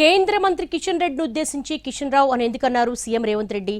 కేంద్ర మంత్రి కిషన్ రెడ్డిని ఉద్దేశించి కిషన్ రావు అని ఎందుకన్నారు సీఎం రేవంత్ రెడ్డి.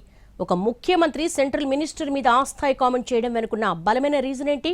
ఒక ముఖ్యమంత్రి సెంట్రల్ మినిస్టర్ మీద ఆస్థాయి కామెంట్ చేయడం వెనుకున్న బలమైన రీజన్ ఏంటి?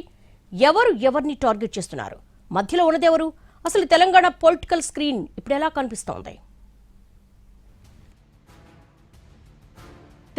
ఎవరు ఎవరిని టార్గెట్ చేస్తున్నారు? మధ్యలో ఉన్నదెవరు అసలు తెలంగాణ పొలిటికల్ స్క్రీన్ ఇప్పుడు ఎలా కనిపిస్తోంది?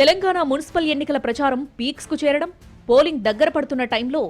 తెలంగాణ మున్సిపల్ ఎన్నికల ప్రచారం పీక్స్కు చేరడం పోలింగ్ దగ్గర పడుతున్న టైంలో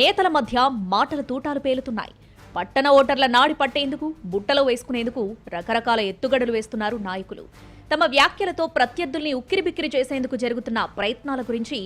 నేతల మధ్య మాటల తూటాలు పేలుతున్నాయి. పట్టణ ఓటర్ల నాడి పట్టేందుకు బుట్టలో వేసుకునేందుకు రకరకాల ఎత్తుగడలు వేస్తున్నారు నాయకులు. తమ వ్యాఖ్యలతో ప్రత్యర్థుల్ని ఉక్కిరిబిక్కిరి చేసేందుకు జరుగుతున్న ప్రయత్నాల గురించి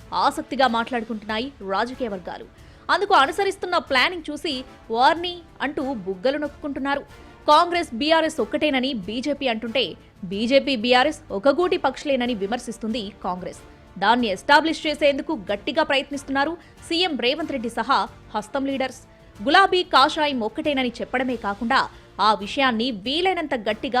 ఆసక్తిగా మాట్లాడుకుంటున్నాయి రాజకీయ వర్గాలు. అందుకు అనుసరిస్తున్న ప్లానింగ్ చూసి వార్ని అంటూ బుగ్గలు నొక్కుంటున్నారు కాంగ్రెస్ బీఆర్ఎస్ ఒక్కటేనని బీజేపీ అంటుంటే బీజేపీ బీఆర్ఎస్ ఒక గూటి పక్షులేనని విమర్శిస్తుంది కాంగ్రెస్. దాన్ని ఎస్టాబ్లిష్ చేసేందుకు గట్టిగా ప్రయత్నిస్తున్నారు సీఎం రేవంత్ రెడ్డి సహా హస్తం లీడర్స్. గులాబీ కాషాయం ఒక్కటేనని చెప్పడమే కాకుండా ఆ విషయాన్ని వీలైనంత గట్టిగా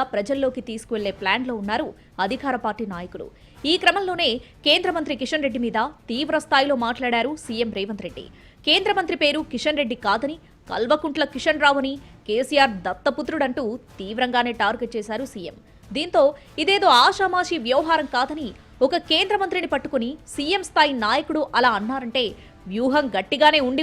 ప్రజల్లోకి తీసుకువెళ్ళే ప్లాన్లో ఉన్నారు అధికార పార్టీ నాయకులు. ఈ క్రమంలోనే కేంద్ర మంత్రి కిషన్ రెడ్డి మీద తీవ్ర స్థాయిలో మాట్లాడారు సీఎం రేవంత్ రెడ్డి. కేంద్ర మంత్రి పేరు కిషన్ రెడ్డి కాదని కల్వకుంట్ల కిషన్ రావుని కేసీఆర్ దత్తపుత్రుడంటూ తీవ్రంగానే టార్గెట్ చేశారు సీఎం. దీంతో ఇదేదో ఆషామాషి వ్యవహారం కాదని ఒక కేంద్ర మంత్రిని పట్టుకుని సీఎం స్థాయి నాయకుడు అలా అన్నారంటే వ్యూహం గట్టిగానే ఉండి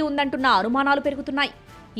ఉందంటున్న అనుమానాలు పెరుగుతున్నాయి.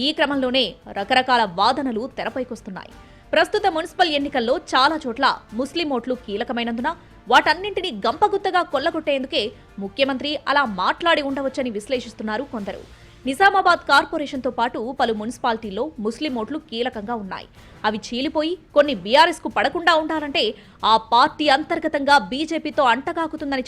ఈ క్రమంలోనే రకరకాల వాదనలు తెరపైకొస్తున్నాయి. ప్రస్తుత మున్సిపల్ ఎన్నికల్లో చాలా చోట్ల ముస్లిం ఓట్లు కీలకమైనందున వాటన్నింటినీ గంపగుత్తగా కొల్లగొట్టేందుకే ముఖ్యమంత్రి అలా మాట్లాడి ఉండవచ్చని విశ్లేషిస్తున్నారు కొందరు. నిజామాబాద్ కార్పొరేషన్తో పాటు పలు మున్సిపాలిటీల్లో ముస్లిం ఓట్లు కీలకంగా ఉన్నాయి. అవి చీలిపోయి కొన్ని బీఆర్ఎస్కు పడకుండా ఉండాలంటే ఆ పార్టీ అంతర్గతంగా బీజేపీతో అంటగాకుతుందని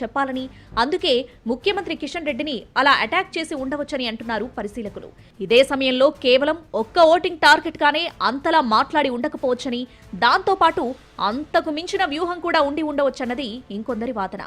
చెప్పాలని అందుకే ముఖ్యమంత్రి కిషన్ రెడ్డిని అలా అటాక్ చేసి ఉండవచ్చని అంటున్నారు పరిశీలకులు. ఇదే సమయంలో కేవలం ఒక్క ఓటింగ్ టార్గెట్గానే అంతలా మాట్లాడి ఉండకపోవచ్చని దాంతోపాటు అంతకు మించిన వ్యూహం కూడా ఉండి ఉండవచ్చన్నది ఇంకొందరి వాదన.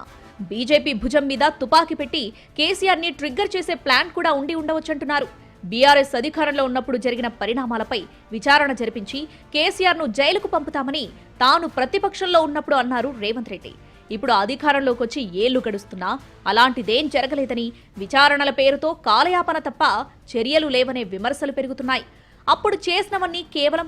బీజేపీ భుజం మీద తుపాకీ పెట్టి కేసీఆర్ని ట్రిగ్గర్ చేసే ప్లాన్ కూడా ఉండి ఉండవచ్చంటున్నారు. బీఆర్ఎస్ అధికారంలో ఉన్నప్పుడు జరిగిన పరిణామాలపై విచారణ జరిపించి కేసీఆర్ను జైలుకు పంపుతామని తాను ప్రతిపక్షంలో ఉన్నప్పుడు అన్నారు రేవంత్ రెడ్డి. ఇప్పుడు అధికారంలోకి వచ్చి ఏళ్ళు గడుస్తున్నా అలాంటిదేం జరగలేదని విచారణల పేరుతో కాలయాపన తప్ప చర్యలు లేవనే విమర్శలు పెరుగుతున్నాయి. అప్పుడు చేసినవన్నీ కేవలం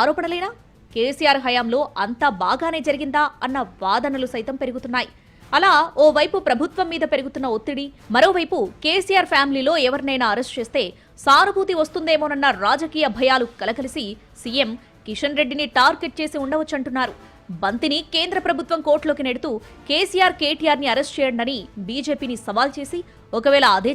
ఆరోపణలేనా? కేసీఆర్ హయాంలో అంతా బాగానే జరిగిందా అన్న వాదనలు సైతం పెరుగుతున్నాయి. అలా ఓవైపు ప్రభుత్వం మీద పెరుగుతున్న ఒత్తిడి మరోవైపు కేసీఆర్ ఫ్యామిలీలో ఎవరినైనా అరెస్ట్ చేస్తే సానుభూతి వస్తుందేమోనన్న రాజకీయ భయాలు కలకలిసి సీఎం కిషన్ రెడ్డిని టార్గెట్ చేసి ఉండవచ్చంటున్నారు. బంతిని కేంద్ర ప్రభుత్వం కోర్టులోకి నెడుతూ కేసీఆర్ కేటీఆర్ని అరెస్ట్ చేయండని బీజేపీని సవాల్ చేసి ఒకవేళ అదే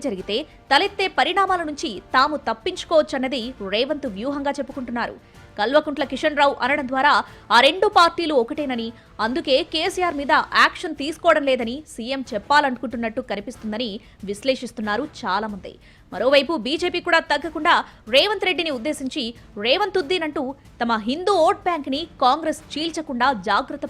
జరిగితే తలెత్తే పరిణామాల నుంచి తాము తప్పించుకోవచ్చన్నది రేవంత్ వ్యూహంగా చెప్పుకుంటున్నారు. కల్వకుంట్ల కిషన్ రావు అనడం ద్వారా ఆ రెండు పార్టీలు ఒకటేనని అందుకే కేసీఆర్ మీద యాక్షన్ తీసుకోవడం లేదని సీఎం చెప్పాలనుకుంటున్నట్టు కనిపిస్తుందని విశ్లేషిస్తున్నారు చాలా మంది మరోవైపు బీజేపీ కూడా తగ్గకుండా రేవంత్ రెడ్డిని ఉద్దేశించి రేవంత్ ఉద్దీన్ అంటూ తమ హిందూ ఓట్ బ్యాంక్ని కాంగ్రెస్ చీల్చకుండా జాగ్రత్త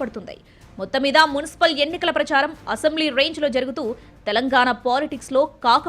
పడుతుంది. మొత్తం మీద మున్సిపల్ ఎన్నికల ప్రచారం అసెంబ్లీ రేంజ్లో జరుగుతూ తెలంగాణ పాలిటిక్స్లో కాక